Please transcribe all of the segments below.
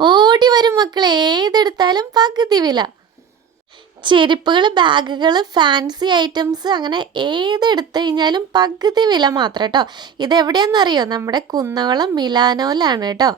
ഓടി വരും മക്കളെ. ഏതെടുത്താലും പകുതി വില. ചെരുപ്പുകൾ ബാഗുകൾ ഫാൻസി ഐറ്റംസ് അങ്ങനെ ഏതെടുത്തു കഴിഞ്ഞാലും പകുതി വില മാത്രം കേട്ടോ ഇതെവിടെയാണെന്നറിയോ? നമ്മുടെ കുന്നകുളം മിലാനോലാണ് കേട്ടോ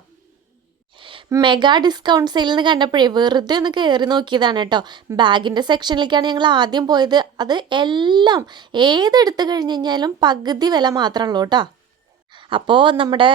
മെഗാ ഡിസ്കൗണ്ട് സെയിൽ എന്ന് കണ്ടപ്പോഴേ വെറുതെ ഒന്ന് കയറി നോക്കിയതാണ് കേട്ടോ ബാഗിന്റെ സെക്ഷനിലേക്കാണ് ഞങ്ങൾ ആദ്യം പോയത്. അത് എല്ലാം ഏതെടുത്ത് കഴിഞ്ഞ് കഴിഞ്ഞാലും പകുതി വില മാത്രമേ ഉള്ളൂ കേട്ടോ അപ്പോൾ നമ്മുടെ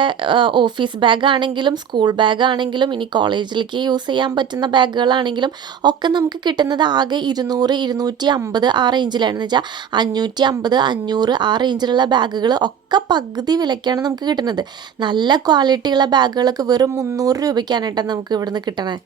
ഓഫീസ് ബാഗ് ആണെങ്കിലും സ്കൂൾ ബാഗ് ആണെങ്കിലും ഇനി കോളേജിലേക്ക് യൂസ് ചെയ്യാൻ പറ്റുന്ന ബാഗുകളാണെങ്കിലും ഒക്കെ നമുക്ക് കിട്ടുന്നത് ആകെ ഇരുന്നൂറ് ഇരുന്നൂറ്റി അമ്പത് ആ റേഞ്ചിലാണെന്ന് വെച്ചാൽ അഞ്ഞൂറ്റി അമ്പത് അഞ്ഞൂറ് ആ റേഞ്ചിലുള്ള ബാഗുകൾ ഒക്കെ പകുതി വിലയ്ക്കാണ് നമുക്ക് കിട്ടുന്നത്. നല്ല ക്വാളിറ്റിയുള്ള ബാഗുകളൊക്കെ വെറും മുന്നൂറ് രൂപയ്ക്കാണ് കേട്ടോ നമുക്ക് ഇവിടുന്ന് കിട്ടണേ.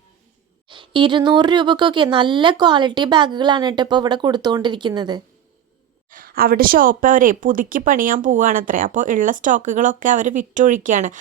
ഇരുന്നൂറ് രൂപക്കൊക്കെ നല്ല ക്വാളിറ്റി ബാഗുകളാണ് കേട്ടോ ഇപ്പോൾ ഇവിടെ കൊടുത്തുകൊണ്ടിരിക്കുന്നത് അവിടെ ഷോപ്പ് അവരെ പുതുക്കി പണിയാൻ പോവുകയാണത്രേ. അപ്പോൾ ഉള്ള സ്റ്റോക്കുകളൊക്കെ അവർ വിറ്റൊഴിക്കുകയാണ്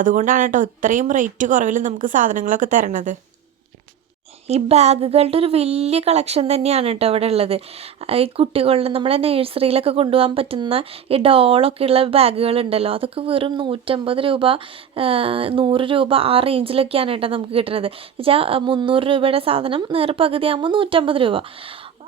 അതുകൊണ്ടാണ് കേട്ടോ ഇത്രയും റേറ്റ് കുറവിൽ നമുക്ക് സാധനങ്ങളൊക്കെ തരണത്. ഈ ബാഗുകളുടെ ഒരു വലിയ കളക്ഷൻ തന്നെയാണ് കേട്ടോ അവിടെ ഉള്ളത്. ഈ കുട്ടികളുടെ നമ്മളെ നഴ്സറിയിലൊക്കെ കൊണ്ടുപോകാൻ പറ്റുന്ന ഈ ഡോളൊക്കെ ഉള്ള ബാഗുകളുണ്ടല്ലോ അതൊക്കെ വെറും നൂറ്റമ്പത് രൂപ നൂറ് രൂപ ആ റേഞ്ചിലൊക്കെയാണ് കേട്ടോ നമുക്ക് കിട്ടുന്നത് വെച്ചാൽ മുന്നൂറ് രൂപയുടെ സാധനം നേർ പകുതിയാകുമ്പോൾ നൂറ്റമ്പത് രൂപ.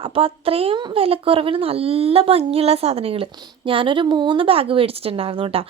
അപ്പോൾ അത്രയും വിലക്കുറവിന് നല്ല ഭംഗിയുള്ള സാധനങ്ങൾ. ഞാനൊരു മൂന്ന് ബാഗ് മേടിച്ചിട്ടുണ്ടായിരുന്നു കേട്ടോ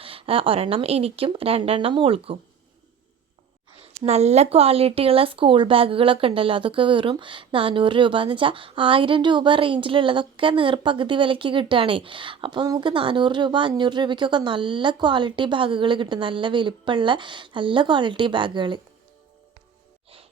ഒരെണ്ണം എനിക്കും രണ്ടെണ്ണം മോൾക്കും. നല്ല ക്വാളിറ്റിയുള്ള സ്കൂൾ ബാഗുകളൊക്കെ ഉണ്ടല്ലോ. അതൊക്കെ വെറും നാനൂറ് രൂപ എന്ന് വെച്ചാൽ ആയിരം രൂപ റേഞ്ചിലുള്ളതൊക്കെ നേർപ്പകുതി വിലയ്ക്ക് കിട്ടുകയാണേ. അപ്പോൾ നമുക്ക് നാനൂറ് രൂപ അഞ്ഞൂറ് രൂപയ്ക്കൊക്കെ നല്ല ക്വാളിറ്റി ബാഗുകൾ കിട്ടും. നല്ല വലിപ്പമുള്ള നല്ല ക്വാളിറ്റി ബാഗുകൾ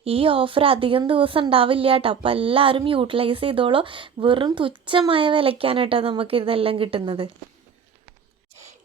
ഈ ഓഫർ അധികം ദിവസം ഉണ്ടാവില്ല കേട്ടോ അപ്പോൾ എല്ലാവരും യൂട്ടിലൈസ് ചെയ്തോളൂ. വെറും തുച്ഛമായ വിലയ്ക്കാണ് കേട്ടോ നമുക്ക് ഇതെല്ലാം കിട്ടുന്നത്.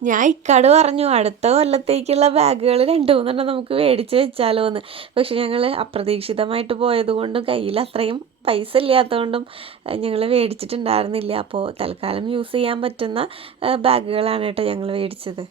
ഞാൻ ഇക്കാട് പറഞ്ഞു അടുത്ത കൊല്ലത്തേക്കുള്ള ബാഗുകൾ രണ്ട് മൂന്നെണ്ണം നമുക്ക് മേടിച്ച് വെച്ചാലോ എന്ന് പക്ഷെ ഞങ്ങൾ അപ്രതീക്ഷിതമായിട്ട് പോയതുകൊണ്ടും കയ്യിൽ അത്രയും പൈസ ഇല്ലാത്തതുകൊണ്ടും ഞങ്ങൾ മേടിച്ചിട്ടുണ്ടായിരുന്നില്ല. അപ്പോൾ തൽക്കാലം യൂസ് ചെയ്യാൻ പറ്റുന്ന ബാഗുകളാണ് കേട്ടോ ഞങ്ങൾ മേടിച്ചത്.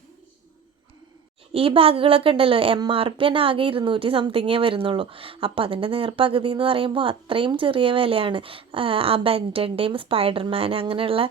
ഈ ബാഗുകളൊക്കെ ഉണ്ടല്ലോ എം ആർ പി തന്നെ ആകെ ഇരുന്നൂറ്റി സംതിങ്ങേ വരുന്നുള്ളൂ. അപ്പോൾ അതിന്റെ നേർപ്പകുതി എന്ന് പറയുമ്പോൾ അത്രയും ചെറിയ വിലയാണ്. ആ, ബെന്റന്റെയും സ്പൈഡർമാൻ അങ്ങനെയുള്ള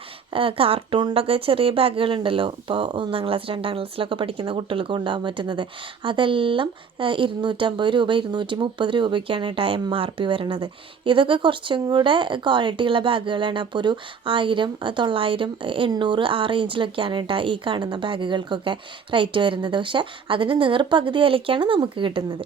കാർട്ടൂണിന്റെയൊക്കെ ചെറിയ ബാഗുകളുണ്ടല്ലോ. ഇപ്പോൾ ഒന്നാം ക്ലാസ് രണ്ടാം ക്ലാസ്സിലൊക്കെ പഠിക്കുന്ന കുട്ടികൾക്ക് കൊണ്ടുപോകാൻ പറ്റുന്നത്. അതെല്ലാം ഇരുന്നൂറ്റമ്പത് രൂപ ഇരുന്നൂറ്റി മുപ്പത് രൂപയ്ക്കാണ് കേട്ടോ എം ആർ പി വരണത് ഇതൊക്കെ കുറച്ചും കൂടെ ക്വാളിറ്റിയുള്ള ബാഗുകളാണ്. അപ്പോൾ ഒരു ആയിരം തൊള്ളായിരം എണ്ണൂറ് ആ റേഞ്ചിലൊക്കെയാണ് കേട്ടോ ഈ കാണുന്ന ബാഗുകൾക്കൊക്കെ റേറ്റ് വരുന്നത്. പക്ഷേ അതിന് നേർപ്പകുതി വിലയ്ക്കാണ് നമുക്ക് കിട്ടുന്നത്.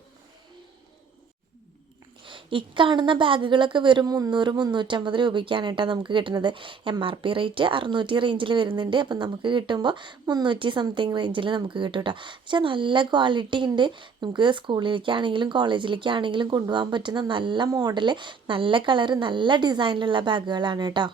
ഈ കാണുന്ന ബാഗുകളൊക്കെ വെറും മുന്നൂറ് മുന്നൂറ്റമ്പത് രൂപയ്ക്കാണ് കേട്ടോ നമുക്ക് കിട്ടുന്നത്. എം ആർ പി റേറ്റ് അറുന്നൂറ്റി റേഞ്ചിൽ വരുന്നുണ്ട്. അപ്പം നമുക്ക് കിട്ടുമ്പോൾ മുന്നൂറ്റി സംതിങ് റേഞ്ചിൽ നമുക്ക് കിട്ടും കേട്ടോ. പക്ഷേ നല്ല ക്വാളിറ്റി ഉണ്ട്. നമുക്ക് സ്കൂളിലേക്കാണെങ്കിലും കോളേജിലേക്കാണെങ്കിലും കൊണ്ടുപോകാൻ പറ്റുന്ന നല്ല മോഡൽ നല്ല കളർ നല്ല ഡിസൈനിലുള്ള ബാഗുകളാണ് കേട്ടോ.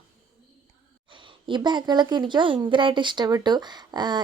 ഈ ബാഗുകളൊക്കെ എനിക്ക് ഭയങ്കരമായിട്ട് ഇഷ്ടപ്പെട്ടു.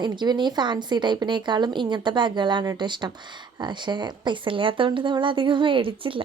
എനിക്ക് പിന്നെ ഈ ഫാൻസി ടൈപ്പിനേക്കാളും ഇങ്ങനത്തെ ബാഗുകളാണ് കേട്ടോ ഇഷ്ടം. പക്ഷേ പൈസ ഇല്ലാത്തതുകൊണ്ട് നമ്മൾ അധികം മേടിച്ചില്ല.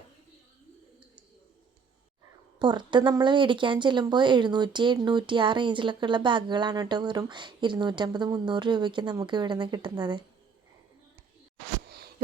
പുറത്ത് നമ്മൾ മേടിക്കാൻ ചെല്ലുമ്പോൾ എഴുന്നൂറ്റി എണ്ണൂറ്റി ആ റേഞ്ചിലൊക്കെ ഉള്ള ബാഗുകളാണ് കേട്ടോ വെറും ഇരുന്നൂറ്റമ്പത് മുന്നൂറ് രൂപയ്ക്ക് നമുക്ക് ഇവിടെ നിന്ന് കിട്ടുന്നത്.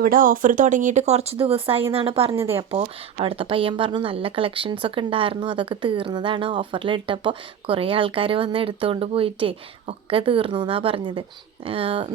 ഇവിടെ ഓഫർ തുടങ്ങിയിട്ട് കുറച്ച് ദിവസമായി എന്നാണ് പറഞ്ഞത്. അപ്പോൾ അവിടുത്തെ പയ്യൻ പറഞ്ഞു നല്ല കളക്ഷൻസ് ഒക്കെ ഉണ്ടായിരുന്നു. അതൊക്കെ തീർന്നതാണ് ഓഫറിൽ ഇട്ടപ്പോൾ കുറേ ആൾക്കാർ വന്ന് എടുത്തുകൊണ്ട് പോയിട്ടേ ഒക്കെ തീർന്നു എന്നാണ് പറഞ്ഞത്.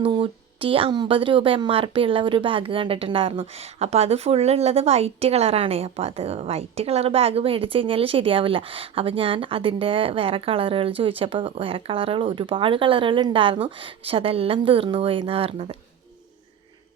നൂറ്റി അമ്പത് രൂപ എം ആർ പി ഉള്ള ഒരു ബാഗ് കണ്ടിട്ടുണ്ടായിരുന്നു. അപ്പോൾ അത് ഫുൾ ഉള്ളത് വൈറ്റ് കളറാണ് അപ്പോൾ അത് വൈറ്റ് കളർ ബാഗ് മേടിച്ച് കഴിഞ്ഞാൽ ശരിയാവില്ല. അപ്പോൾ ഞാൻ അതിന്റെ വേറെ കളറുകൾ ചോദിച്ചപ്പോൾ വേറെ കളറുകൾ ഒരുപാട് കളറുകൾ ഉണ്ടായിരുന്നു. പക്ഷെ അതെല്ലാം തീർന്നു പോയി എന്നാണ് പറഞ്ഞത്.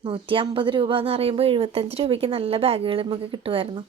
നൂറ്റി അമ്പത് രൂപ എന്ന് പറയുമ്പോൾ എഴുപത്തഞ്ച് രൂപയ്ക്ക് നല്ല ബാഗുകൾ നമുക്ക് കിട്ടുമായിരുന്നു.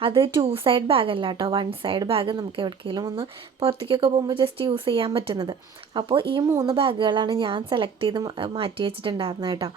അത് ടു സൈഡ് ബാഗ് അല്ല കേട്ടോ വൺ സൈഡ് ബാഗ് നമുക്ക് എവിടേക്കെങ്കിലും ഒന്ന് പുറത്തേക്കൊക്കെ പോകുമ്പോൾ ജസ്റ്റ് യൂസ് ചെയ്യാൻ പറ്റുന്നത്. അപ്പോൾ ഈ മൂന്ന് ബാഗുകളാണ് ഞാൻ സെലക്ട് ചെയ്ത് മാറ്റി വെച്ചിട്ടുണ്ടായിരുന്നത് കേട്ടോ.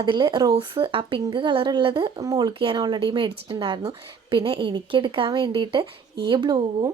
അതിൽ റോസ് ആ പിങ്ക് കളറുള്ളത് മോൾക്ക് ഞാൻ ഓൾറെഡി മേടിച്ചിട്ടുണ്ടായിരുന്നു. പിന്നെ എനിക്കെടുക്കാൻ വേണ്ടിയിട്ട് ഈ ബ്ലൂവും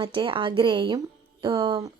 മറ്റേ ആ ഗ്രേയും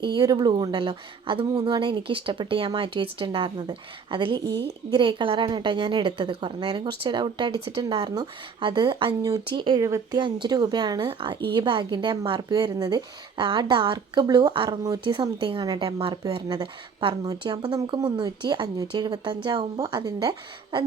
ഈ ഒരു ബ്ലൂ ഉണ്ടല്ലോ. അത് മൂന്നുമാണ് എനിക്ക് ഇഷ്ടപ്പെട്ട് ഞാൻ മാറ്റി വെച്ചിട്ടുണ്ടായിരുന്നത്. അതിൽ ഈ ഗ്രേ കളറാണ് കേട്ടോ ഞാൻ എടുത്തത്. കുറേ നേരം കുറച്ച് ഡൗട്ട് അടിച്ചിട്ടുണ്ടായിരുന്നു. അത് അഞ്ഞൂറ്റി എഴുപത്തി അഞ്ച് രൂപയാണ് ഈ ബാഗിന്റെ എം ആർ പി വരുന്നത്. ആ ഡാർക്ക് ബ്ലൂ അറുന്നൂറ്റി സംതിങ് ആണ് കേട്ടോ എം ആർ പി വരുന്നത്. അപ്പം അറുന്നൂറ്റി ആകുമ്പോൾ നമുക്ക് മുന്നൂറ്റി അഞ്ഞൂറ്റി എഴുപത്തഞ്ചാകുമ്പോൾ അതിന്റെ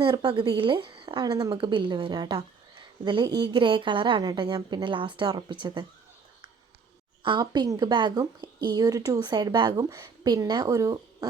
നേർപകുതിയിൽ ആണ് നമുക്ക് ബില്ല് വരിക കേട്ടോ. ഇതിൽ ഈ ഗ്രേ കളറാണ് കേട്ടോ ഞാൻ പിന്നെ ലാസ്റ്റ് ഉറപ്പിച്ചത്. ആ പിങ്ക് ബാഗും ഈ ഒരു ടു സൈഡ് ബാഗും പിന്നെ ഒരു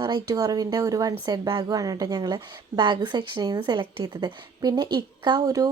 റേറ്റ് കുറവിന്റെ ഒരു വൺ സൈഡ് ബാഗുമാണ് കേട്ടോ ഞങ്ങൾ ബാഗ് സെക്ഷനിൽ നിന്ന് സെലക്ട് ചെയ്തത്. പിന്നെ ഇക്ക ഒരു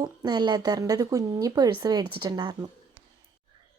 ലെതറിന്റെ ഒരു കുഞ്ഞി പേഴ്സ് മേടിച്ചിട്ടുണ്ടായിരുന്നു.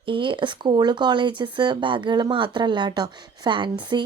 ഈ സ്കൂൾ കോളേജസ് ബാഗുകൾ മാത്രമല്ല കേട്ടോ ഫാൻസി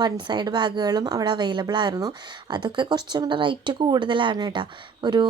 വൺ സൈഡ് ബാഗുകളും അവിടെ അവൈലബിൾ ആയിരുന്നു. അതൊക്കെ കുറച്ചും കൂടെ റേറ്റ് കൂടുതലാണ് കേട്ടോ ഒരു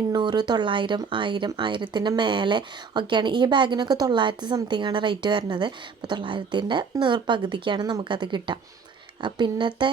എണ്ണൂറ് തൊള്ളായിരം ആയിരം ആയിരത്തിന്റെ മേലെ ഒക്കെയാണ്. ഈ ബാഗിനൊക്കെ തൊള്ളായിരത്തി സംതിങ് ആണ് റേറ്റ് വരുന്നത്. അപ്പോൾ തൊള്ളായിരത്തിന്റെ നേർപകുതിക്കാണ് നമുക്കത് കിട്ടുക പിന്നത്തെ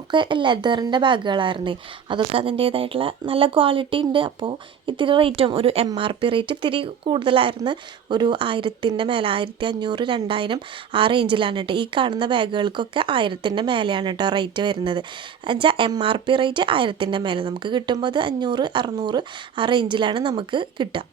ഒക്കെ ലെതറിന്റെ ബാഗുകളായിരുന്നു. അതൊക്കെ അതിന്റേതായിട്ടുള്ള നല്ല ക്വാളിറ്റി ഉണ്ട്. അപ്പോൾ ഇത്തിരി റേറ്റും ഒരു എം ആർ പി റേറ്റ് ഇത്തിരി കൂടുതലായിരുന്നു. ഒരു ആയിരത്തിന്റെ മേലെ ആയിരത്തി അഞ്ഞൂറ് രണ്ടായിരം ആ റേഞ്ചിലാണ് കേട്ടോ. ഈ കാണുന്ന ബാഗുകൾക്കൊക്കെ ആയിരത്തിന്റെ മേലെയാണ് കേട്ടോ റേറ്റ് വരുന്നത്. എന്നുവെച്ചാൽ എം ആർ പി റേറ്റ് ആയിരത്തിന്റെ മേലെ. നമുക്ക് കിട്ടുമ്പോൾ അത് അഞ്ഞൂറ് അറുന്നൂറ് ആ റേഞ്ചിലാണ് നമുക്ക് കിട്ടുക.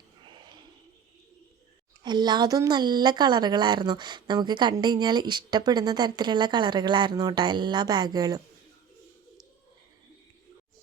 എല്ലാതും നല്ല കളറുകളായിരുന്നു. നമുക്ക് കണ്ടു കഴിഞ്ഞാൽ ഇഷ്ടപ്പെടുന്ന തരത്തിലുള്ള കളറുകളായിരുന്നു കേട്ടോ എല്ലാ ബാഗുകളും.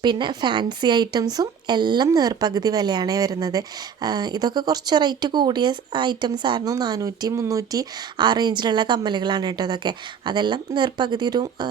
പിന്നെ ഫാൻസി ഐറ്റംസും എല്ലാം നേർപകുതി വിലയാണ് വരുന്നത്. ഇതൊക്കെ കുറച്ച് റേറ്റ് കൂടിയ ഐറ്റംസ് ആയിരുന്നു. നാനൂറ്റി മുന്നൂറ്റി ആ റേഞ്ചിലുള്ള കമ്മലുകളാണ് കേട്ടോ അതൊക്കെ അതെല്ലാം നേർപകുതി ഒരു ആ,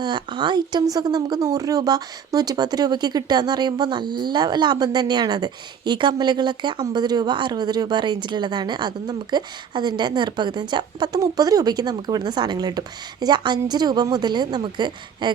ഐറ്റംസൊക്കെ നമുക്ക് നൂറ് രൂപ നൂറ്റിപ്പത്ത് രൂപയ്ക്ക് കിട്ടുക എന്ന് പറയുമ്പോൾ നല്ല ലാഭം തന്നെയാണത്. ഈ കമ്മലുകളൊക്കെ അമ്പത് രൂപ അറുപത് രൂപ റേഞ്ചിലുള്ളതാണ് അതും നമുക്ക് അതിന്റെ നേർപകുതി എന്ന് വെച്ചാൽ പത്ത് മുപ്പത് രൂപയ്ക്ക് നമുക്ക് ഇവിടുന്ന് സാധനങ്ങൾ കിട്ടും. എന്ന് വെച്ചാൽ അഞ്ച് രൂപ മുതൽ നമുക്ക്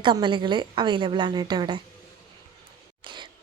കമ്മലുകൾ അവൈലബിൾ ആണ് കേട്ടോ ഇവിടെ.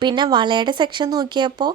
പിന്നെ വളയുടെ സെക്ഷൻ നോക്കിയപ്പോൾ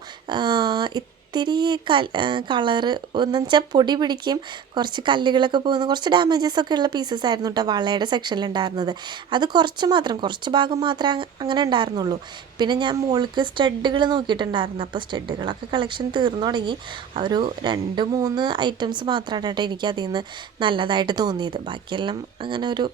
ഇത്തിരി കൽ കളറ് എന്ന് വെച്ചാൽ പൊടി പിടിക്കും. കുറച്ച് കല്ലുകളൊക്കെ പോകുന്ന കുറച്ച് ഡാമേജസ് ഒക്കെ ഉള്ള പീസസ് ആയിരുന്നു കേട്ടോ വളയുടെ സെക്ഷനിൽ ഉണ്ടായിരുന്നത് അത് കുറച്ച് മാത്രം കുറച്ച് ഭാഗം മാത്രമേ അങ്ങനെ ഉണ്ടായിരുന്നുള്ളൂ പിന്നെ ഞാൻ മോൾക്ക് സ്റ്റഡുകൾ നോക്കിയിട്ടുണ്ടായിരുന്നു. അപ്പോൾ സ്റ്റഡുകളൊക്കെ കളക്ഷൻ തീർന്നു തുടങ്ങി. ഒരു രണ്ട് മൂന്ന് ഐറ്റംസ് മാത്രമാണ് കേട്ടോ എനിക്ക് അതിൽ നിന്ന് നല്ലതായിട്ട് തോന്നിയത്. ബാക്കിയെല്ലാം അങ്ങനെ ഒരു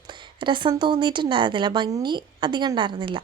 രസം തോന്നിയിട്ടുണ്ടായിരുന്നില്ല. ഭംഗി അധികം ഉണ്ടായിരുന്നില്ല.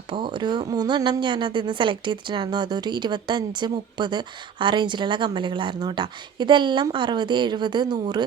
അപ്പോൾ ഒരു മൂന്നെണ്ണം ഞാൻ അതിൽ നിന്ന് സെലക്ട് ചെയ്തിട്ടുണ്ടായിരുന്നു. അതൊരു ഇരുപത്തഞ്ച് മുപ്പത് ആ റേഞ്ചിലുള്ള കമ്മലുകളായിരുന്നു കേട്ടോ. ഇതെല്ലാം അറുപത് എഴുപത് നൂറ്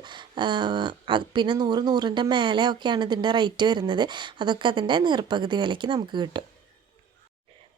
പിന്നെ നൂറ് നൂറിന്റെ മേലെ ഒക്കെയാണ് ഇതിന്റെ റേറ്റ് വരുന്നത്. അതൊക്കെ അതിന്റെ നീർപ്പകുതി വിലയ്ക്ക് നമുക്ക് കിട്ടും.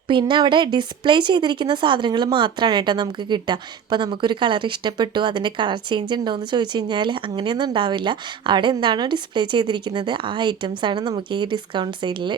പിന്നെ അവിടെ ഡിസ്പ്ലേ ചെയ്തിരിക്കുന്ന സാധനങ്ങൾ മാത്രമാണ് കേട്ടോ നമുക്ക് കിട്ടുക. ഇപ്പോൾ നമുക്കൊരു കളർ ഇഷ്ടപ്പെട്ടു അതിന്റെ കളർ ചേഞ്ച് ഉണ്ടോ എന്ന് ചോദിച്ചു കഴിഞ്ഞാൽ അങ്ങനെയൊന്നും ഉണ്ടാവില്ല. അവിടെ എന്താണോ ഡിസ്പ്ലേ ചെയ്തിരിക്കുന്നത് ആ ഐറ്റംസാണ് നമുക്ക് ഈ ഡിസ്കൗണ്ട് സെയിലിൽ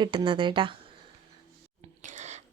കിട്ടുന്നത് കേട്ടോ.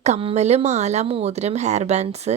കമ്മൽ മാല മോതിരം ഹെയർ ബാൻഡ്സ്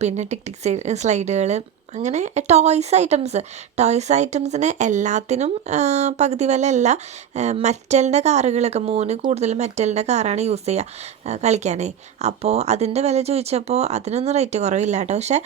പിന്നെ ടിക് ടിക് സ്ലൈഡുകൾ അങ്ങനെ ടോയ്സ് ഐറ്റംസ് ടോയ്സ് ഐറ്റംസിന് എല്ലാത്തിനും പകുതി വില അല്ല. മെറ്റലിന്റെ കാറുകളൊക്കെ മോന് കൂടുതൽ മെറ്റലിന്റെ കാറാണ് യൂസ് ചെയ്യുക കളിക്കാനേ. അപ്പോൾ അതിന്റെ വില ചോദിച്ചപ്പോൾ അതിനൊന്നും റേറ്റ് കുറവില്ല കേട്ടോ പക്ഷേ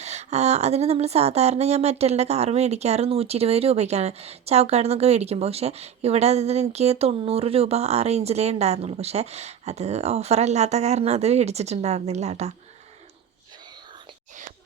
അതിന് നമ്മൾ സാധാരണ ഞാൻ മെറ്റലിന്റെ കാർ മേടിക്കാറ് നൂറ്റി ഇരുപത് രൂപയ്ക്കാണ്. ചാവക്കാട് നിന്നൊക്കെ മേടിക്കുമ്പോൾ പക്ഷേ ഇവിടെ അതിന് എനിക്ക് തൊണ്ണൂറ് രൂപ ആ റേഞ്ചിലേ ഉണ്ടായിരുന്നുള്ളൂ. പക്ഷേ അത് ഓഫറല്ലാത്ത കാരണം അത് മേടിച്ചിട്ടുണ്ടായിരുന്നില്ല കേട്ടോ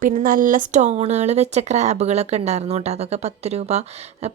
പിന്നെ നല്ല സ്റ്റോണുകൾ വെച്ച ക്രാബുകളൊക്കെ ഉണ്ടായിരുന്നു കേട്ടോ. അതൊക്കെ പത്ത് രൂപ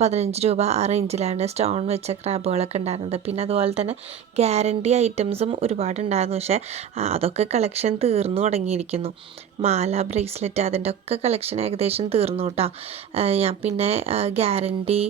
പതിനഞ്ച് രൂപ ആ റേഞ്ചിലാണ് സ്റ്റോൺ വെച്ച ക്രാബുകളൊക്കെ ഉണ്ടായിരുന്നത്. പിന്നെ അതുപോലെ തന്നെ ഗ്യാരണ്ടി ഐറ്റംസും ഒരുപാട് ഉണ്ടായിരുന്നു. പക്ഷേ അതൊക്കെ കളക്ഷൻ തീർന്നു തുടങ്ങിയിരിക്കുന്നു. മാല ബ്രേസ്ലെറ്റ് അതിന്റെ ഒക്കെ കളക്ഷൻ ഏകദേശം തീർന്നു കേട്ടോ. ഞാൻ പിന്നെ ഗ്യാരണ്ടി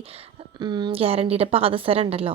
ഗ്യാരണ്ടിയുടെ പാദസരം ഉണ്ടല്ലോ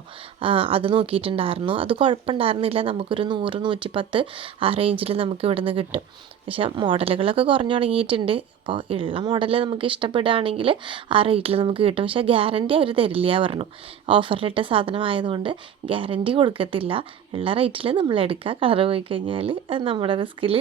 അത് നോക്കിയിട്ടുണ്ടായിരുന്നു. അത് കുഴപ്പമുണ്ടായിരുന്നില്ല. നമുക്കൊരു നൂറ് നൂറ്റിപ്പത്ത് ആ റേഞ്ചിൽ നമുക്ക് ഇവിടുന്ന് കിട്ടും. പക്ഷേ മോഡലുകളൊക്കെ കുറഞ്ഞു തുടങ്ങിയിട്ടുണ്ട് അപ്പോൾ ഉള്ള മോഡൽ നമുക്ക് ഇഷ്ടപ്പെടുകയാണെങ്കിൽ ആ റേറ്റിൽ നമുക്ക് കിട്ടും. പക്ഷേ ഗ്യാരണ്ടി അവർ തരില്ല പറഞ്ഞു. ഓഫറിലിട്ട സാധനമായതുകൊണ്ട് ഗ്യാരണ്ടി കൊടുക്കത്തില്ല. ഉള്ള റേറ്റിൽ നമ്മൾ എടുക്കുക. കളർ പോയി കഴിഞ്ഞാൽ നമ്മുടെ റിസ്കിൽ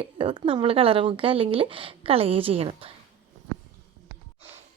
നമ്മൾ കളർ മുക്കുക അല്ലെങ്കിൽ കളയുകയും ചെയ്യണം.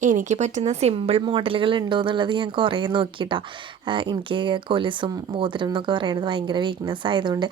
എനിക്ക് പറ്റുന്ന സിമ്പിൾ മോഡലുകൾ ഉണ്ടോ എന്നുള്ളത് ഞാൻ കുറേ നോക്കിയിട്ടാ. എനിക്ക് കൊലുസും മോതിരം എന്നൊക്കെ പറയുന്നത് ഭയങ്കര വീക്ക്നെസ് ആയതുകൊണ്ട്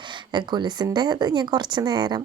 കൊലുസിന്റെ ഇത് ഞാൻ കുറച്ച് നേരം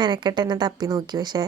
മെനക്കെട്ട് തന്നെ തപ്പി നോക്കി. പക്ഷേ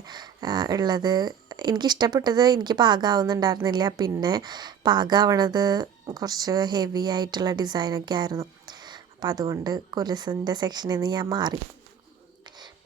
ഉള്ളത് എനിക്കിഷ്ടപ്പെട്ടത് എനിക്ക് പാകമാവുന്നുണ്ടായിരുന്നില്ല പിന്നെ പാകമാവണത് കുറച്ച് ഹെവി ആയിട്ടുള്ള ഡിസൈനൊക്കെ ആയിരുന്നു. അപ്പം അതുകൊണ്ട് കൊലുസിന്റെ സെക്ഷനിൽ നിന്ന് ഞാൻ മാറി.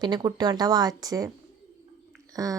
പിന്നെ കുട്ടികളുടെ വാച്ച്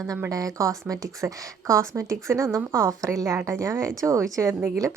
നമ്മുടെ കോസ്മെറ്റിക്സ്. കോസ്മെറ്റിക്സിനൊന്നും ഓഫറില്ല കേട്ടോ. ഞാൻ ചോദിച്ചു എന്തെങ്കിലും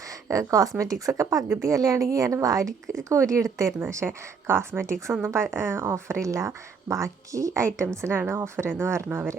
കോസ്മെറ്റിക്സ് ഒക്കെ പകുതി വിലയാണെങ്കിൽ ഞാൻ വാരി കോരി എടുത്തായിരുന്നു. പക്ഷേ കോസ്മെറ്റിക്സ് ഒന്നും ഓഫറില്ല. ബാക്കി ഐറ്റംസിനാണ് ഓഫർ എന്ന് പറഞ്ഞു അവർ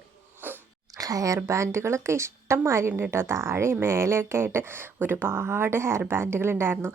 ഹെയർ ബാൻഡുകളൊക്കെ ഇഷ്ടം മാതിരി ഉണ്ട് കേട്ടോ. താഴെ മേലെയൊക്കെ ആയിട്ട് ഒരുപാട് ഹെയർ ബാൻഡുകൾ ഉണ്ടായിരുന്നു.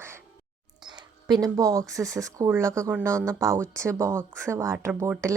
പിന്നെ ബോക്സസ് സ്കൂളിലൊക്കെ കൊണ്ടുപോകുന്ന pouch box water bottle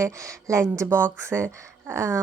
lunch box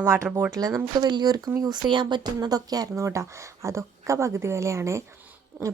water bottle നമുക്ക് വലിയവർക്കും യൂസ് ചെയ്യാൻ പറ്റുന്നതൊക്കെ ആയിരുന്നു കേട്ടോ. അതൊക്കെ പകുതി വിലയാണ്.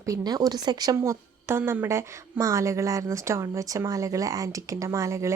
പിന്നെ ഒരു സെക്ഷൻ മൊത്തം നമ്മുടെ മാലകളായിരുന്നു. സ്റ്റോൺ വെച്ച മാലകൾ ആന്റിക്കിന്റെ മാലകൾ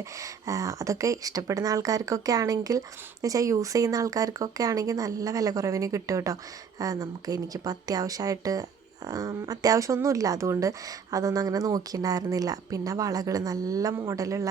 അതൊക്കെ ഇഷ്ടപ്പെടുന്ന ആൾക്കാർക്കൊക്കെ ആണെങ്കിൽ എന്ന് വെച്ചാൽ യൂസ് ചെയ്യുന്ന ആൾക്കാർക്കൊക്കെ ആണെങ്കിൽ നല്ല വില കുറവിന് കിട്ടും കേട്ടോ. നമുക്ക് എനിക്കിപ്പോൾ അത്യാവശ്യമായിട്ട് അത്യാവശ്യമൊന്നുമില്ല. അതുകൊണ്ട് അതൊന്നും അങ്ങനെ നോക്കിയിട്ടുണ്ടായിരുന്നില്ല. പിന്നെ വളകൾ നല്ല മോഡലുള്ള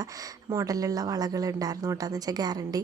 മോഡലുള്ള വളകൾ ഉണ്ടായിരുന്നു കേട്ടോ. എന്ന് വെച്ചാൽ ഗ്യാരണ്ടി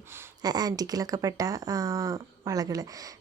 ആന്റിക്കിലൊക്കെ പെട്ട വളകൾ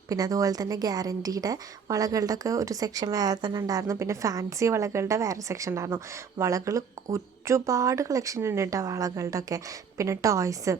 പിന്നെ അതുപോലെ തന്നെ ഗ്യാരന്റിയുടെ വളകളുടെ ഒക്കെ ഒരു സെക്ഷൻ വേറെ തന്നെ ഉണ്ടായിരുന്നു. പിന്നെ ഫാൻസി വളകളുടെ വേറെ സെക്ഷൻ ഉണ്ടായിരുന്നു. വളകൾ ഒരുപാട് കളക്ഷൻ ഉണ്ട് കേട്ടോ വളകളുടെ ഒക്കെ പിന്നെ ടോയ്സ്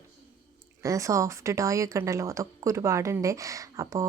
സോഫ്റ്റ് ടോയ് ഒക്കെ ഉണ്ടല്ലോ. അതൊക്കെ ഒരുപാടുണ്ട്. അപ്പോൾ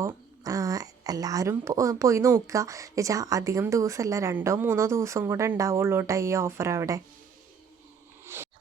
എല്ലാവരും പോയി നോക്കുക. എന്ന് വെച്ചാൽ അധികം ദിവസമല്ല രണ്ടോ മൂന്നോ ദിവസം കൂടെ ഉണ്ടാവുള്ളൂ കേട്ടോ ഈ ഓഫർ അവിടെ.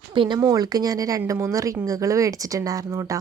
പിന്നെ മോൾക്ക് ഞാൻ രണ്ട് മൂന്ന് റിങ്ങുകൾ മേടിച്ചിട്ടുണ്ടായിരുന്നു കേട്ടോ.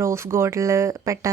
റോസ് ഗോൾഡിൽ പെട്ട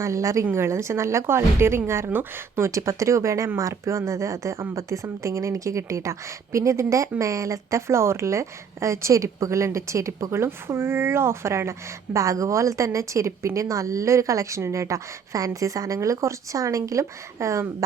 നല്ല റിങ്ങുകൾ. എന്ന് വെച്ചാൽ നല്ല ക്വാളിറ്റി റിങ് ആയിരുന്നു നൂറ്റിപ്പത്ത് രൂപയാണ് എം ആർ പി വന്നത്. അത് അമ്പത്തി സംതിങ്ങിന് എനിക്ക് കിട്ടിയിട്ടാ. പിന്നെ ഇതിന്റെ മേലത്തെ ഫ്ലോറിൽ ചെരുപ്പുകളുണ്ട്. ചെരുപ്പുകളും ഫുൾ ഓഫറാണ് ബാഗ് പോലെ തന്നെ ചെരുപ്പിന്റെ നല്ലൊരു കളക്ഷൻ ഉണ്ട് കേട്ടോ. ഫാൻസി സാധനങ്ങൾ കുറച്ചാണെങ്കിലും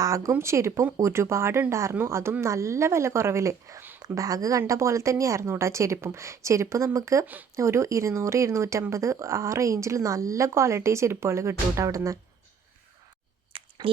ബാഗും ചെരുപ്പും ഒരുപാടുണ്ടായിരുന്നു. അതും നല്ല വില കുറവിൽ ബാഗ് കണ്ട പോലെ തന്നെയായിരുന്നു കേട്ടോ ചെരുപ്പും. ചെരുപ്പ് നമുക്ക് ഒരു ഇരുന്നൂറ് ഇരുന്നൂറ്റമ്പത് ആ റേഞ്ചിൽ നല്ല ക്വാളിറ്റി ചെരുപ്പുകൾ കിട്ടും കേട്ടോ അവിടുന്ന്.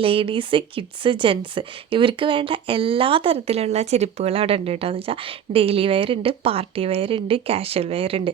ലേഡീസ് കിഡ്സ് ജെൻസ് ഇവർക്ക് വേണ്ട എല്ലാ തരത്തിലുള്ള ചെരുപ്പുകളും അവിടെ ഉണ്ട് കേട്ടോ എന്ന് വെച്ചാൽ ഡെയിലി വെയർ ഉണ്ട് പാർട്ടി വെയർ ഉണ്ട് കാഷ്വൽ വെയർ ഉണ്ട്.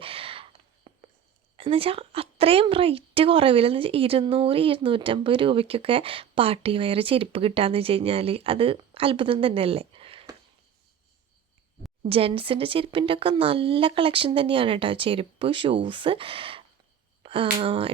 എന്ന് വെച്ചാൽ അത്രയും റേറ്റ് കുറവില്ലെന്ന് എന്ന് വെച്ചാൽ ഇരുന്നൂറ് ഇരുന്നൂറ്റമ്പത് രൂപയ്ക്കൊക്കെ പാർട്ടി വെയർ ചെരുപ്പ് കിട്ടുകയെന്ന് വെച്ച് കഴിഞ്ഞാൽ അത് അത്ഭുതം തന്നെയല്ലേ? ജെൻസിന്റെ ചെരുപ്പിന്റെ ഒക്കെ നല്ല കളക്ഷൻ തന്നെയാണ് കേട്ടോ ചെരുപ്പ് ഷൂസ്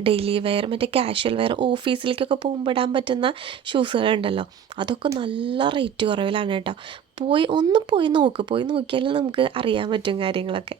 ഡെയിലി വെയർ മറ്റേ കാഷ്വൽ വെയർ ഓഫീസിലേക്കൊക്കെ പോകുമ്പോൾ ഇടാൻ പറ്റുന്ന ഷൂസുകളുണ്ടല്ലോ. അതൊക്കെ നല്ല റേറ്റ് കുറവിലാണ് കേട്ടോ പോയി ഒന്ന് പോയി നോക്ക്. പോയി നോക്കിയാലേ നമുക്ക് അറിയാൻ പറ്റും കാര്യങ്ങളൊക്കെ.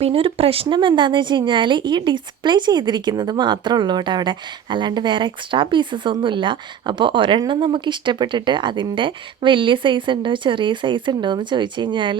പിന്നെ ഒരു പ്രശ്നം എന്താണെന്ന് വെച്ച് കഴിഞ്ഞാൽ ഈ ഡിസ്പ്ലേ ചെയ്തിരിക്കുന്നത് മാത്രമേ ഉള്ളൂ കേട്ടോ അവിടെ. അല്ലാണ്ട് വേറെ എക്സ്ട്രാ പീസസ് ഒന്നുമില്ല. അപ്പോൾ ഒരെണ്ണം നമുക്ക് ഇഷ്ടപ്പെട്ടിട്ട് അതിന്റെ വലിയ സൈസ് ഉണ്ടോ ചെറിയ സൈസ് ഉണ്ടോ എന്ന് ചോദിച്ചു കഴിഞ്ഞാൽ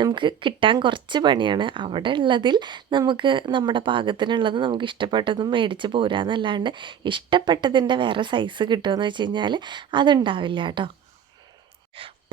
നമുക്ക് കിട്ടാൻ കുറച്ച് പണിയാണ്. അവിടെ ഉള്ളതിൽ നമുക്ക് നമ്മുടെ പാകത്തിനുള്ളത് നമുക്ക് ഇഷ്ടപ്പെട്ടതും മേടിച്ച് പോരാന്നല്ലാണ്ട് ഇഷ്ടപ്പെട്ടതിന്റെ വേറെ സൈസ് കിട്ടുമെന്ന് വെച്ച് കഴിഞ്ഞാൽ അതുണ്ടാവില്ല കേട്ടോ.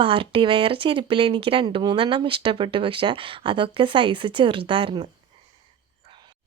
പാർട്ടി വെയർ ചെരുപ്പിൽ എനിക്ക് രണ്ട് മൂന്നെണ്ണം ഇഷ്ടപ്പെട്ടു പക്ഷേ അതൊക്കെ സൈസ് ചെറുതായിരുന്നു.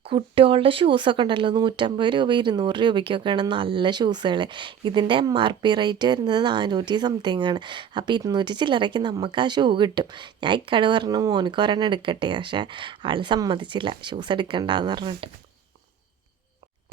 കുട്ടികളുടെ ഷൂസൊക്കെ ഉണ്ടല്ലോ നൂറ്റമ്പത് രൂപ ഇരുന്നൂറ് രൂപയ്ക്കൊക്കെയാണ് നല്ല ഷൂസുകൾ ഇതിന്റെ എം ആർ പി റേറ്റ് വരുന്നത് നാനൂറ്റി സംതിങ് ആണ്. അപ്പോൾ ഇരുന്നൂറ്റി ചില്ലറയ്ക്ക് നമുക്ക് ആ ഷൂ കിട്ടും. ഞാൻ ഇക്കാട് പറഞ്ഞു മോനിക്ക് ഒരെണ്ണം എടുക്കട്ടെ പക്ഷേ ആൾ സമ്മതിച്ചില്ല ഷൂസ് എടുക്കണ്ടെന്ന് പറഞ്ഞിട്ട്.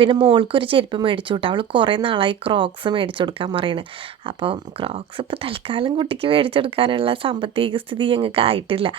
പിന്നെ മോൾക്കൊരു ചെരുപ്പ് മേടിച്ചു വിട്ടു. അവൾ കുറേ നാളായി ക്രോക്സ് മേടിച്ചു കൊടുക്കാൻ പറയണേ. അപ്പം ക്രോക്സ് ഇപ്പോൾ തൽക്കാലം കുട്ടിക്ക് മേടിച്ചെടുക്കാനുള്ള സാമ്പത്തിക സ്ഥിതി ഞങ്ങൾക്ക് ആയിട്ടില്ല.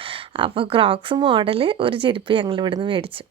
അപ്പോൾ ക്രോക്സ് മോഡൽ ഒരു ചെരുപ്പ് ഞങ്ങൾ ഇവിടുന്ന് മേടിച്ചു.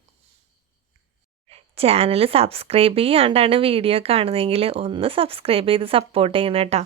ചാനൽ സബ്സ്ക്രൈബ് ചെയ്യാണ്ടാണ് വീഡിയോ കാണുന്നതെങ്കിൽ ഒന്ന് സബ്സ്ക്രൈബ് ചെയ്ത് സപ്പോർട്ട് ചെയ്യണം കേട്ടോ.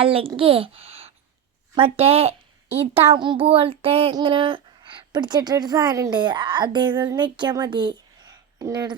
അല്ലെങ്കിൽ മറ്റേ ഈ തമ്പ് പോലത്തെ ഇങ്ങനെ പിടിച്ചിട്ടൊരു സാധനമുണ്ട് അതേപോലെ നിൽക്കാൻ മതി. പിന്നെ ഒരു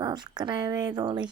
സബ്സ്ക്രൈബ് ചെയ്തോളി.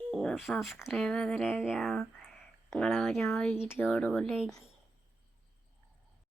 നിങ്ങൾ സബ്സ്ക്രൈബ് ചെയ്തിട്ട് ഞാൻ നിങ്ങളെ ഞാൻ വീഡിയോ ഇടുമല്ലേക്ക്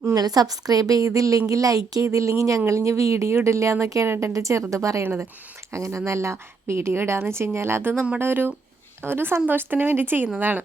നിങ്ങൾ സബ്സ്ക്രൈബ് ചെയ്തില്ലെങ്കിൽ ലൈക്ക് ചെയ്തില്ലെങ്കിൽ ഞങ്ങൾ ഇനി വീഡിയോ ഇടില്ല എന്നൊക്കെയാണ് കേട്ടോ എന്റെ ചെറുത് പറയണത്. അങ്ങനെയൊന്നല്ല വീഡിയോ ഇടാന്ന് വെച്ച് കഴിഞ്ഞാൽ അത് നമ്മുടെ ഒരു ഒരു സന്തോഷത്തിന് വേണ്ടി ചെയ്യുന്നതാണ്.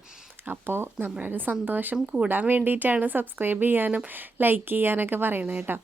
അപ്പോൾ നമ്മുടെ ഒരു സന്തോഷം കൂടാൻ വേണ്ടിയിട്ടാണ് സബ്സ്ക്രൈബ് ചെയ്യാനും ലൈക്ക് ചെയ്യാനൊക്കെ പറയണത് കേട്ടോ.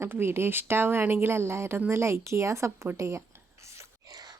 അപ്പോൾ വീഡിയോ ഇഷ്ടമാവുകയാണെങ്കിൽ എല്ലാവരും ഒന്ന് ലൈക്ക് ചെയ്യുക സപ്പോർട്ട് ചെയ്യുക.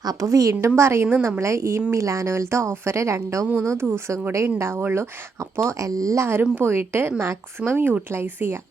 അപ്പോൾ വീണ്ടും പറയുന്നു നമ്മൾ ഈ മിലാനോയിലത്തെ ഓഫർ രണ്ടോ മൂന്നോ ദിവസം കൂടെ ഉണ്ടാവുള്ളൂ. അപ്പോൾ എല്ലാവരും പോയിട്ട് മാക്സിമം യൂട്ടിലൈസ് ചെയ്യുക.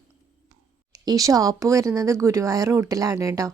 ഈ ഷോപ്പ് വരുന്നത് ഗുരുവായൂർ റൂട്ടിലാണ് കേട്ടോ.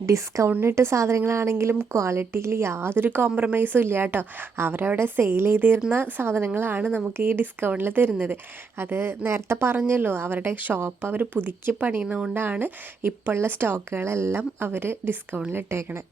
ഡിസ്കൗണ്ടിട്ട് സാധനങ്ങളാണെങ്കിലും ക്വാളിറ്റിയിൽ യാതൊരു കോംപ്രമൈസും ഇല്ല കേട്ടോ. അവരവിടെ സെയിൽ ചെയ്തിരുന്ന സാധനങ്ങളാണ് നമുക്ക് ഈ ഡിസ്കൗണ്ടിൽ തരുന്നത്. അത് നേരത്തെ പറഞ്ഞല്ലോ അവരുടെ ഷോപ്പ് അവർ പുതുക്കി പണിയുന്നതുകൊണ്ടാണ് ഇപ്പോൾ ഉള്ള സ്റ്റോക്കുകളെല്ലാം അവർ ഡിസ്കൗണ്ടിൽ ഇട്ടേക്കണേ.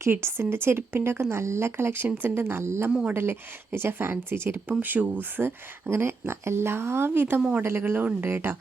കിഡ്സിന്റെ ചെരുപ്പിന്റെ ഒക്കെ നല്ല കളക്ഷൻസ് ഉണ്ട് നല്ല മോഡൽ എന്ന് വെച്ചാൽ ഫാൻസി ചെരുപ്പും ഷൂസ് അങ്ങനെ എല്ലാവിധ മോഡലുകളും ഉണ്ട് കേട്ടോ.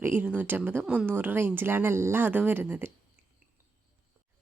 ഒരു ഇരുന്നൂറ്റമ്പത് മുന്നൂറ് റേഞ്ചിലാണ് എല്ലാ അതും വരുന്നത്.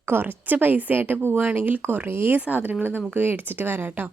കുറച്ച് പൈസയായിട്ട് പോവുകയാണെങ്കിൽ കുറേ സാധനങ്ങൾ നമുക്ക് മേടിച്ചിട്ട് വരാം കേട്ടോ.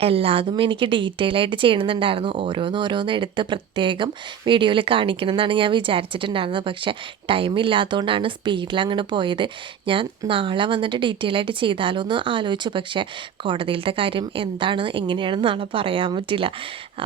എല്ലാതും എനിക്ക് ഡീറ്റെയിൽ ആയിട്ട് ചെയ്യണമെന്നുണ്ടായിരുന്നു ഓരോന്ന് ഓരോന്ന് എടുത്ത് പ്രത്യേകം വീഡിയോയിൽ കാണിക്കണം എന്നാണ് ഞാൻ വിചാരിച്ചിട്ടുണ്ടായിരുന്നത്. പക്ഷേ ടൈം ഇല്ലാത്തതുകൊണ്ടാണ് സ്പീഡിൽ അങ്ങനെ പോയത്. ഞാൻ നാളെ വന്നിട്ട് ഡീറ്റെയിൽ ആയിട്ട് ചെയ്താലോ എന്ന് ആലോചിച്ചു. പക്ഷേ കോടതിയിലത്തെ കാര്യം എന്താണ് എങ്ങനെയാണെന്ന് നാളെ പറയാൻ പറ്റില്ല.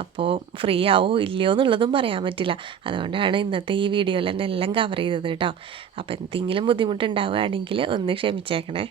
അപ്പോൾ ഫ്രീ ആവോ ഇല്ലയോ എന്നുള്ളതും പറയാൻ പറ്റില്ല. അതുകൊണ്ടാണ് ഇന്നത്തെ ഈ വീഡിയോയിൽ തന്നെ എല്ലാം കവർ ചെയ്തത് കേട്ടോ അപ്പോൾ എന്തെങ്കിലും ബുദ്ധിമുട്ടുണ്ടാവുകയാണെങ്കിൽ ഒന്ന് ക്ഷമിച്ചേക്കണേ.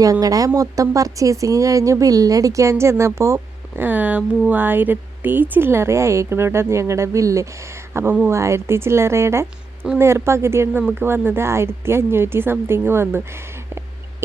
ഞങ്ങളുടെ മൊത്തം പർച്ചേസിങ് കഴിഞ്ഞ് ബില്ലടിക്കാൻ ചെന്നപ്പോൾ മൂവായിരത്തി ചില്ലറ ആയേക്കണം കേട്ടോ ഞങ്ങളുടെ ബില്ല്. അപ്പോൾ മൂവായിരത്തി ചില്ലറയുടെ നേർ പകുതിയാണ് നമുക്ക് വന്നത്. ആയിരത്തി അഞ്ഞൂറ്റി സംതിങ് വന്നു.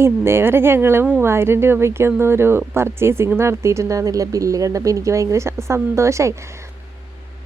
ഇന്നേ വരെ ഞങ്ങൾ മൂവായിരം രൂപയ്ക്കൊന്നും ഒരു പർച്ചേസിങ് നടത്തിയിട്ടുണ്ടായിരുന്നില്ല. ബില്ല് കണ്ടപ്പോൾ എനിക്ക് ഭയങ്കര സന്തോഷമായി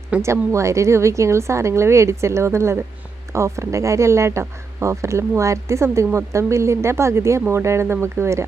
എന്നുവെച്ചാൽ മൂവായിരം രൂപയ്ക്ക് ഞങ്ങൾ സാധനങ്ങൾ മേടിച്ചല്ലോ എന്നുള്ളത്. ഓഫറിന്റെ കാര്യമല്ല കേട്ടോ ഓഫറിൽ മൂവായിരത്തി സംതിങ് മൊത്തം ബില്ലിന്റെ പകുതി എമൗണ്ടാണ് നമുക്ക് വരിക.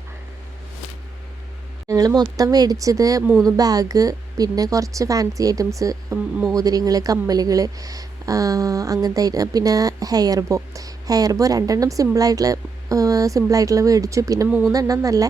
ഞങ്ങൾ മൊത്തം മേടിച്ചത് മൂന്ന് ബാഗ് പിന്നെ കുറച്ച് ഫാൻസി ഐറ്റംസ് മോതിരങ്ങൾ കമ്മലുകൾ അങ്ങനത്തെ പിന്നെ ഹെയർ ബോ ഹെയർ ബോ രണ്ടെണ്ണം സിമ്പിളായിട്ടുള്ള സിമ്പിളായിട്ടുള്ള മേടിച്ചു. പിന്നെ മൂന്നെണ്ണം നല്ല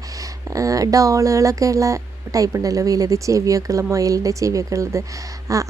ഡോളുകളൊക്കെ ഉള്ള ടൈപ്പ് ഉണ്ടല്ലോ. വെയിലത് ചെവിയൊക്കെ ഉള്ള മുയലിന്റെ ചെവിയൊക്കെ ഉള്ളത്.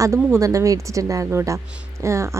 അത് മൂന്നെണ്ണം മേടിച്ചിട്ടുണ്ടായിരുന്നു കേട്ടോ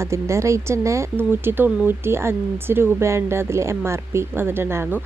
അതിന്റെ റേറ്റ് തന്നെ നൂറ്റി തൊണ്ണൂറ്റി അഞ്ച് രൂപയുണ്ട് അതിൽ എം ആർ പി വന്നിട്ടുണ്ടായിരുന്നു.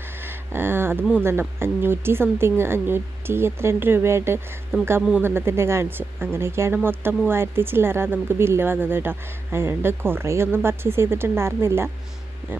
അത് മൂന്നെണ്ണം. അഞ്ഞൂറ്റി സംതിങ് അഞ്ഞൂറ്റി എത്രയും രൂപയായിട്ട് നമുക്ക് ആ മൂന്നെണ്ണത്തിന്റെ കാണിച്ചു. അങ്ങനെയൊക്കെയാണ് മൊത്തം മൂവായിരത്തി ചില്ലറ നമുക്ക് ബില്ല് വന്നത് കേട്ടോ അതുകൊണ്ട് കുറേയൊന്നും പർച്ചേസ് ചെയ്തിട്ടുണ്ടായിരുന്നില്ല.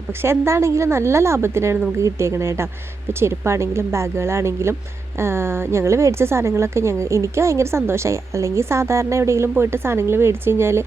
പക്ഷെ എന്താണെങ്കിലും നല്ല ലാഭത്തിനാണ് നമുക്ക് കിട്ടിയേക്കണേ കേട്ടോ ഇപ്പോൾ ചെരുപ്പാണെങ്കിലും ബാഗുകളാണെങ്കിലും ഞങ്ങൾ മേടിച്ച സാധനങ്ങളൊക്കെ ഞങ്ങൾ എനിക്ക് ഭയങ്കര സന്തോഷമായി അല്ലെങ്കിൽ സാധാരണ എവിടെയെങ്കിലും പോയിട്ട് സാധനങ്ങൾ മേടിച്ച് കഴിഞ്ഞാൽ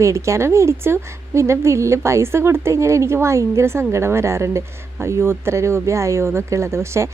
മേടിക്കാനോ മേടിച്ചു. പിന്നെ ബില്ല് പൈസ കൊടുത്തു കഴിഞ്ഞാൽ എനിക്ക് ഭയങ്കര സങ്കടം വരാറുണ്ട്. അയ്യോ ഇത്ര രൂപയായോ എന്നൊക്കെ ഉള്ളത്. പക്ഷേ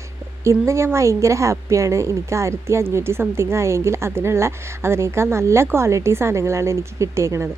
ഇന്ന് ഞാൻ ഭയങ്കര ഹാപ്പിയാണ്. എനിക്ക് ആയിരത്തി അഞ്ഞൂറ്റി സംതിങ് ആയെങ്കിൽ അതിനുള്ള അതിനേക്കാൾ നല്ല ക്വാളിറ്റി സാധനങ്ങളാണ് എനിക്ക് കിട്ടിയേക്കണത്.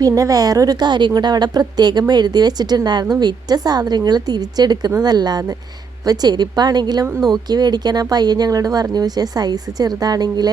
പിന്നെ വേറൊരു കാര്യം കൂടെ അവിടെ പ്രത്യേകം എഴുതി വെച്ചിട്ടുണ്ടായിരുന്നു. വിറ്റ സാധനങ്ങൾ തിരിച്ചെടുക്കുന്നതല്ലാന്ന്. ഇപ്പോൾ ചെരുപ്പാണെങ്കിലും നോക്കി മേടിക്കാൻ ആ പയ്യൻ ഞങ്ങളോട് പറഞ്ഞു പക്ഷേ സൈസ് ചെറുതാണെങ്കിൽ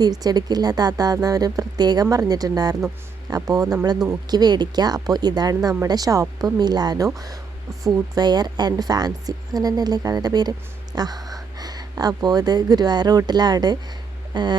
തിരിച്ചെടുക്കില്ല താത്ത എന്ന് അവർ പ്രത്യേകം പറഞ്ഞിട്ടുണ്ടായിരുന്നു. അപ്പോൾ നമ്മൾ നോക്കി മേടിക്കുക അപ്പോൾ ഇതാണ് നമ്മുടെ shop Milano footwear and fancy അങ്ങനെ തന്നെയല്ലേ കടയുടെ പേര്? ആ അപ്പോൾ ഇത് ഗുരുവായൂർ റോട്ടിലാണ്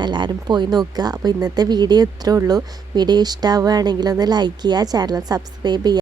എല്ലാവരും പോയി നോക്കുക. അപ്പോൾ ഇന്നത്തെ വീഡിയോ ഇത്രേ ഉള്ളൂ. വീഡിയോ ഇഷ്ടമാവുകയാണെങ്കിൽ ഒന്ന് ലൈക്ക് ചെയ്യുക ചാനൽ സബ്സ്ക്രൈബ് ചെയ്യുക.